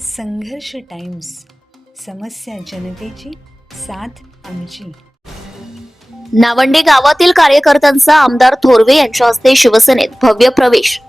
संघर्ष टाइम्स समस्या जनतेची साथ आमची. नावंडे गावातील कार्यकर्त्यांचा आमदार थोरवे यांच्या हस्ते शिवसेनेत भव्य प्रवेश.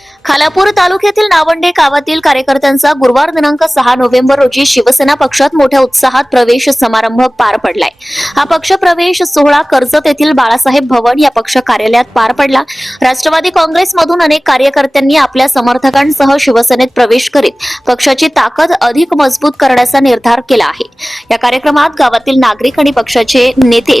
खालापूर तालुक्यातील नावंडे गावातील कार्यकर्त्यांचा गुरुवार दिनांक सहा नोव्हेंबर रोजी शिवसेना पक्षात मोठ्या उत्साहात प्रवेश समारंभ पार पडलाय. हा पक्ष प्रवेश सोहळा कर्जत येथील बाळासाहेब भवन या पक्ष कार्यालयात पार पडला. राष्ट्रवादी काँग्रेसमधून अनेक कार्यकर्त्यांनी आपल्या समर्थकांसह शिवसेनेत प्रवेश करीत पक्षाची ताकद अधिक मजबूत करण्याचा निर्धार केला आहे. या कार्यक्रमात गावातील नागरिक आणि पक्षाचे नेते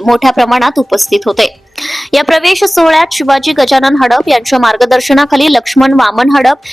मोठ्या प्रमाणात उपस्थित होते. या प्रवेश सोहळ्यात शिवाजी गजानन हडप यांच्या मार्गदर्शनाखाली लक्ष्मण वामन हडप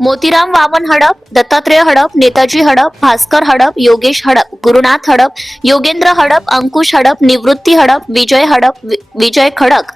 मोतीराम वामन हडप दत्तात्रेय हडप नेताजी हडप भास्कर हडप योगेश हडप गुरुनाथ हडप योगेंद्र हडप अंकुश हडप निवृत्ती हडप विजय हडप विजय खडक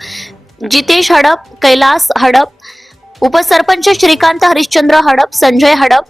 जितेश हडप कैलास हडप उपसरपंच श्रीकांत हरिश्चंद्र हडप संजय हडप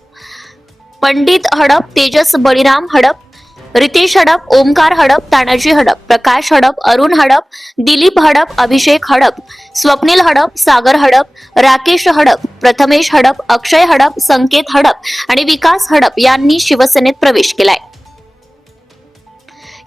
पंडित हडप तेजस बळीराम हडप रितेश हडप ओमकार हडप तानाजी हडप प्रकाश हडप अरुण हडप दिलीप हडप अभिषेक हडप स्वप्नील हडप सागर हडप राकेश हडप प्रथमेश हडप अक्षय हडप संकेत हडप आणि विकास हडप यांनी शिवसेनेत प्रवेश केलाय.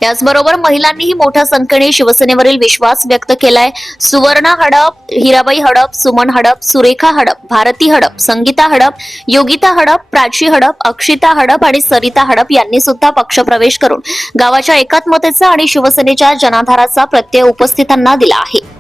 याचबरोबर महिलांनीही मोठ्या संख्येने शिवसेनेवरील विश्वास व्यक्त केलाय. सुवर्णा हडप हिराबाई हडप सुमन हडप सुरेखा हडप भारती हडप संगीता हडप योगिता हडप प्राची हडप अक्षिता हडप आणि सरिता हडप यांनी सुद्धा पक्षप्रवेश करून गावाच्या एकात्मतेचा आणि शिवसेनेच्या जनाधाराचा प्रत्यय उपस्थितांना दिला आहे.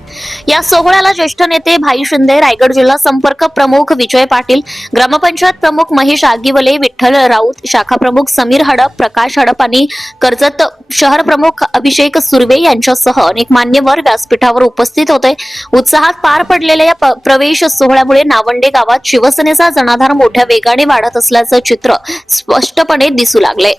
या सोहळ्याला ज्येष्ठ नेते भाई शिंदे रायगड जिल्हा संपर्क प्रमुख विजय पाटील ग्रामपंचायत प्रमुख महेश आगिवले विठ्ठल राऊत शाखा प्रमुख समीर हडप प्रकाश हडप आणि कर्जत शहर प्रमुख अभिषेक सुर्वे यांच्यासह अनेक मान्यवर व्यासपीठावर उपस्थित होते. उत्साहात पार पडलेल्या या प्रवेश सोहळ्यामुळे नावंडे गावात शिवसेनेचा जनाधार मोठ्या वेगाने वाढत असल्याचं चित्र स्पष्टपणे दिसू लागले.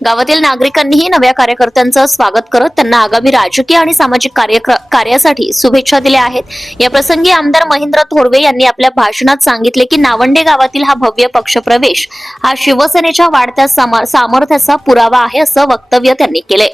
गावातील नागरिकांनीही नव्या कार्यकर्त्यांचं स्वागत करत त्यांना आगामी राजकीय आणि सामाजिक कार्य कार्यासाठी शुभेच्छा दिल्या आहेत. या प्रसंगी आमदार महेंद्र थोरवे यांनी आपल्या भाषणात सांगितले की नावंडे गावातील हा भव्य पक्षप्रवेश हा शिवसेनेच्या वाढत्या सामर्थ्याचा पुरावा आहे असं वक्तव्य त्यांनी केले.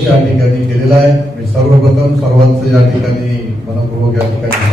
या ठिकाणी केलेला आहे. मी सर्वप्रथम सर्वांचं या ठिकाणी मनपूर्वक या ठिकाणी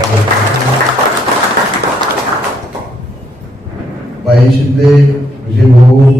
बाई शिंदे विजय भाऊ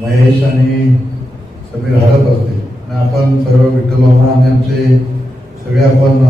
महेश आणि समीर हरत असते. आणि आपण सर्व विठ्ठल मामा आणि आमचे सगळे आपण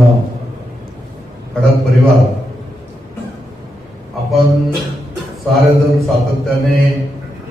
खडक परिवार. आपण सारेजण सातत्याने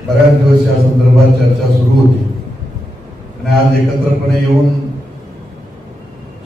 बऱ्याच दिवस या संदर्भात चर्चा सुरू होती. आणि आज एकत्रपणे येऊन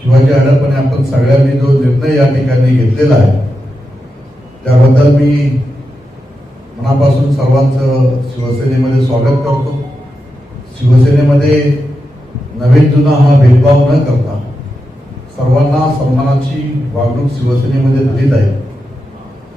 शिवाजी हडप आपण सगळ्यांनी जो निर्णय या ठिकाणी घेतलेला आहे त्याबद्दल मी मनापासून सर्वांचं शिवसेनेमध्ये स्वागत करतो. शिवसेनेमध्ये नवीन जुना हा भेदभाव न करता सर्वांना सन्मानाची वागणूक शिवसेनेमध्ये दिलीच आहे.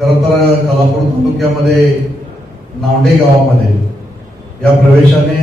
खरं तर कलापूर तालुक्यामध्ये नावडे गावामध्ये या प्रवेशाने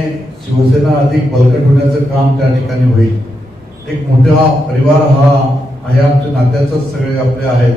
शिवसेना अधिक बळकट होण्याचं काम त्या ठिकाणी होईल. एक मोठा परिवार हा आहे आमच्या नात्याचंच सगळे आपले आहेत.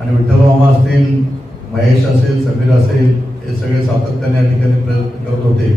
आणि विठ्ठल मामा असतील महेश असेल समीर असेल हे सगळे सातत्याने या ठिकाणी प्रयत्न करत होते.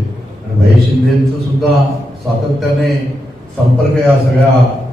आणि भाई शिंदेचं सुद्धा सातत्याने संपर्क या सगळ्या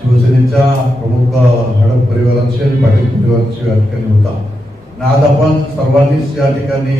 शिवसेनेच्या प्रमुख हडप परिवारांशी आणि पाटील परिवारांशी या ठिकाणी होता. आणि आज आपण सर्वांनीच या ठिकाणी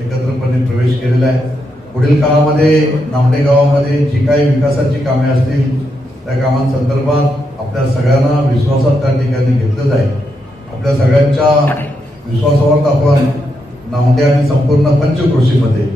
एकत्रपणे प्रवेश केलेला आहे. पुढील काळामध्ये नामडे गावामध्ये जी काही विकासाची कामे असतील त्या कामांसंदर्भात आपल्या सगळ्यांना विश्वासात त्या ठिकाणी घेतलं जाईल. आपल्या सगळ्यांच्या विश्वासावर आपण नामडे आणि संपूर्ण पंचकृषीमध्ये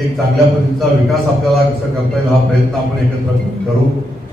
एक चांगल्या पद्धतीचा विकास आपल्याला कसं करता येईल हा प्रयत्न आपण एकत्र करू.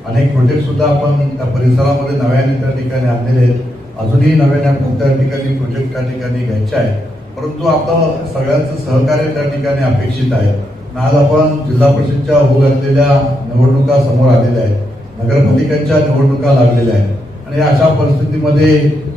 अनेक प्रोजेक्ट सुद्धा आपण त्या परिसरामध्ये नव्याने त्या ठिकाणी आणलेले आहेत. अजूनही नव्याने कोणत्या त्या ठिकाणी प्रोजेक्ट त्या ठिकाणी घ्यायचे आहे परंतु आपलं सगळ्यांचं सहकार्य त्या ठिकाणी अपेक्षित आहे. आज आपण जिल्हा परिषदच्या होऊ घातलेल्या निवडणुका समोर आलेल्या आहेत. नगरपालिकांच्या निवडणुका लागलेल्या आहेत. आणि अशा परिस्थितीमध्ये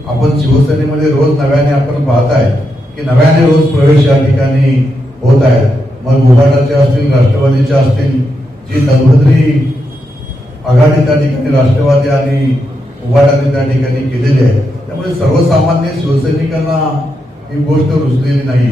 आपण शिवसेनेमध्ये रोज नव्याने आपण पाहत आहे. की नव्याने रोज प्रवेश या ठिकाणी होत आहेत मग उघाटाचे असतील राष्ट्रवादीच्या असतील जी दलभद्री आघाडी त्या ठिकाणी राष्ट्रवादी आणि उघाटाने त्या ठिकाणी केलेली आहे. त्यामुळे सर्वसामान्य शिवसैनिकांना ही गोष्ट रुचलेली नाही.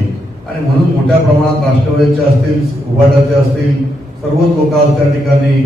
आणि म्हणून मोठ्या प्रमाणात राष्ट्रवादीचे असतील उघाटाचे असतील सर्वच लोक आज त्या ठिकाणी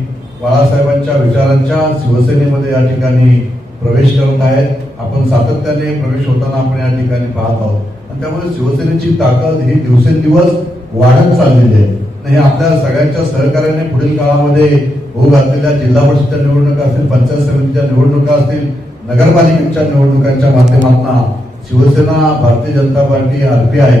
बाळासाहेबांच्या विचारांच्या शिवसेनेमध्ये या ठिकाणी प्रवेश करत आहेत. आपण सातत्याने प्रवेश होताना आपण या ठिकाणी पाहत आहोत. त्यामुळे शिवसेनेची ताकद ही दिवसेंदिवस वाढत चाललेली आहे. आणि हे आपल्या सगळ्यांच्या सहकार्याने पुढील काळामध्ये होऊ घातलेल्या जिल्हा परिषदच्या निवडणुका असतील पंचायत समितीच्या निवडणुका असतील नगरपालिकेच्या निवडणुकांच्या माध्यमातून शिवसेना भारतीय जनता पार्टी आरपीआय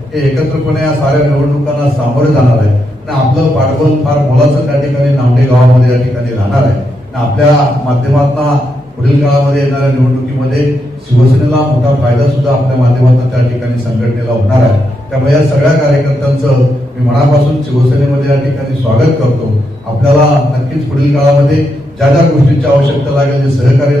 हे एकत्रपणे या साऱ्या निवडणुकांना सामोरे जाणार आहे. आणि आपलं पाठबळ फार मोलाचं त्या ठिकाणी नावडे गावामध्ये या ठिकाणी राहणार आहे. आणि आपल्या माध्यमातून पुढील काळामध्ये येणाऱ्या निवडणुकीमध्ये शिवसेनेला मोठा फायदा सुद्धा आपल्या माध्यमातून त्या ठिकाणी संघटनेला होणार आहे. त्यामुळे या सगळ्या कार्यकर्त्यांचं मी मनापासून शिवसेनेमध्ये या ठिकाणी स्वागत करतो. आपल्याला नक्कीच पुढील काळामध्ये ज्या ज्या गोष्टींची आवश्यकता लागेल जे सहकार्य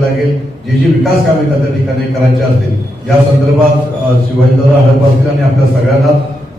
लागेल जे जी विकास कामे त्या ठिकाणी करायची असतील या संदर्भात अ, शिवाजीदादा हडप असतील आणि आपल्या सगळ्यांना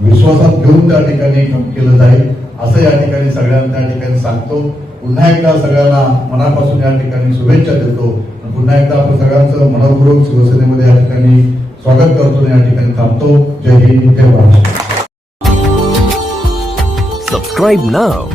विश्वासात घेऊन त्या ठिकाणी काम केलं जाईल असं या ठिकाणी सगळ्यांना त्या ठिकाणी सांगतो. पुन्हा एकदा सगळ्यांना मनापासून या ठिकाणी शुभेच्छा देतो. पुन्हा एकदा आपण सगळ्यांचं मनपूर्वक शिवसेनेमध्ये या ठिकाणी स्वागत करतो या ठिकाणी थांबतो. जय हिंद जय Maharashtra. Subscribe now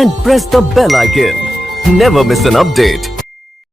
and press the bell icon never miss an update